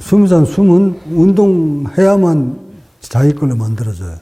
숨이란 숨은 운동해야만 자기 걸로 만들어져요.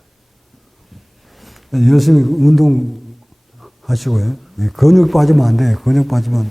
열심히 운동하시고요. 예, 근육 빠지면 안 돼요. 근육 빠지면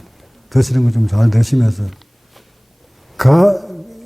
드시는 거 좀 잘 드시면서. 가,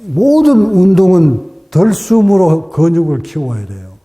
모든 운동은 덜 숨으로 근육을 키워야 돼요.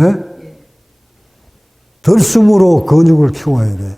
예? 덜 숨으로 근육을 키워야 돼.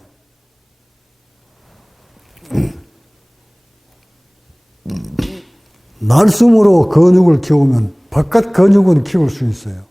날숨으로 근육을 키우면 바깥 근육은 키울 수 있어요.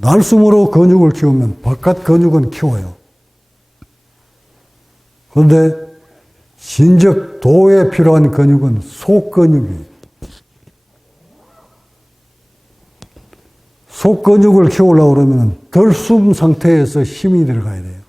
날숨으로 근육을 키우면 바깥 근육은 키워요. 그런데 진즉 도에 필요한 근육은 속 근육이에요. 속 근육을 키우려고 그러면 덜 숨 상태에서 힘이 들어가야 돼요.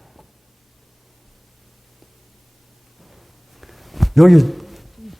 여기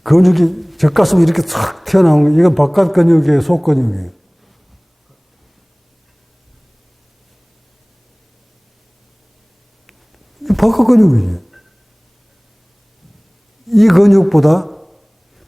근육이 젖가슴이 이렇게 싹 튀어나온 거, 이건 바깥 근육이에요, 속 근육이에요. 이 바깥 근육이지. 이 근육보다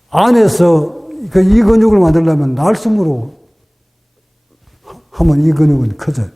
안에서 그 이 근육을 만들려면 날숨으로 하면 이 근육은 커져요.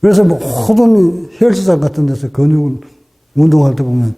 그래서 모든 헬스장 같은 데서 근육 운동할 때 보면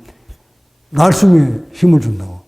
날숨에 힘을 준다고.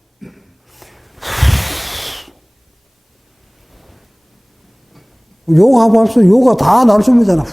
요가 벌써 요가 다 날숨이잖아.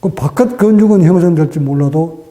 그 바깥 근육은 형성될지 몰라도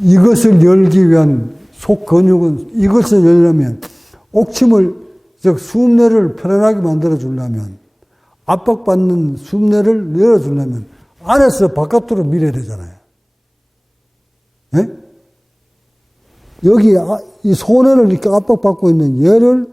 이것을 열기 위한 속 근육은 이것을 열려면 옥침을 즉 숨내를 편안하게 만들어 주려면 압박받는 숨내를 열어 주려면 안에서 바깥으로 밀어야 되잖아요. 예? 여기 아- 이 손해를 이렇게 압박받고 있는 얘를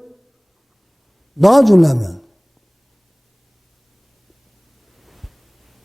놔주려면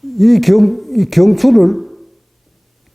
이 경, 이 경추를,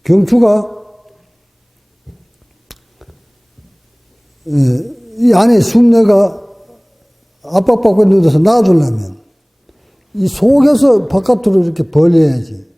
경추가 예, 이 안에 숨내가 압박받고 있는 데서 놔주려면 이 속에서 바깥으로 이렇게 벌려야지.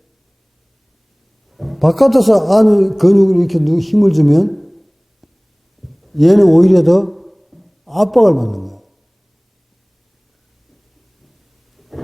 바깥에서 안 근육을 이렇게 누- 힘을 주면 얘는 오히려 더 압박을 받는 거예요.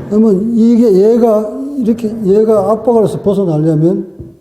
그러면 이게 얘가 이렇게 얘가 압박을 해서 벗어나려면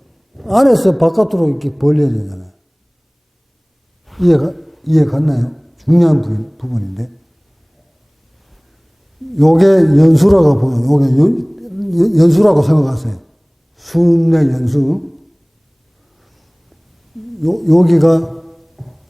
안에서 바깥으로 이렇게 벌려야 되잖아요. 이해가, 이해 갔나요? 중요한 부분, 부분인데. 요게 연수라고 요게 연, 연수라고 생각하세요. 숨내 연수. 요, 여기가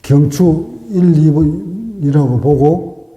경추 1, 2번이라고 보고,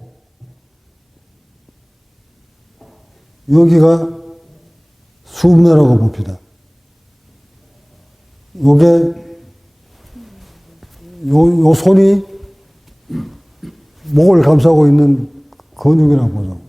여기가 숨내라고 봅시다. 요게, 요, 요 손이 목을 감싸고 있는 근육이라고 보죠.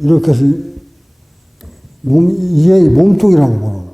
이렇게 해서 몸, 이게 몸뚱이라고 보는 거예요.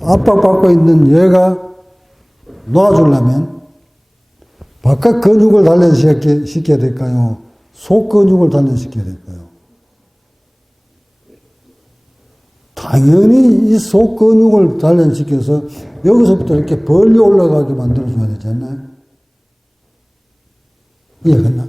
압박받고 있는 얘가 놔주려면 바깥 근육을 단련시켜야 시켜야 될까요? 속 근육을 단련시켜야 될까요? 당연히 이 속 근육을 단련시켜서 여기서부터 이렇게 벌리 올라가게 만들어줘야 되지 않나요? 이해갔나?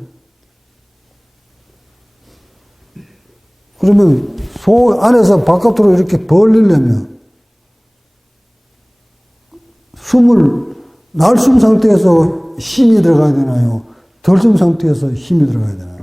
그러면 속 안에서 바깥으로 이렇게 벌리려면 숨을 날숨 상태에서 힘이 들어가야 되나요? 덜 숨 상태에서 힘이 들어가야 되나요?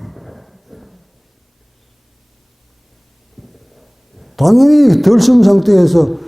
당연히 덜 숨 상태에서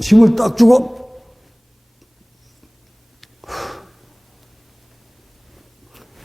힘을 딱 주고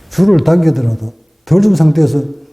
줄을 당기더라도 덜 숨 상태에서 딱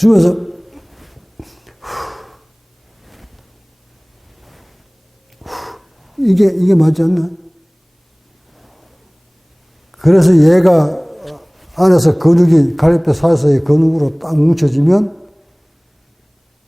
주면서 이게 이게 맞지 않나? 그래서 얘가 안에서 근육이 갈비뼈 사이사이 근육으로 딱 뭉쳐지면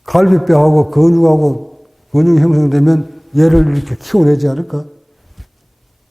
갈비뼈하고 근육하고 근육이 형성되면 얘를 이렇게 키워내지 않을까?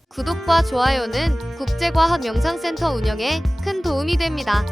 구독과 좋아요는 국제과학 명상센터 운영에 큰 도움이 됩니다.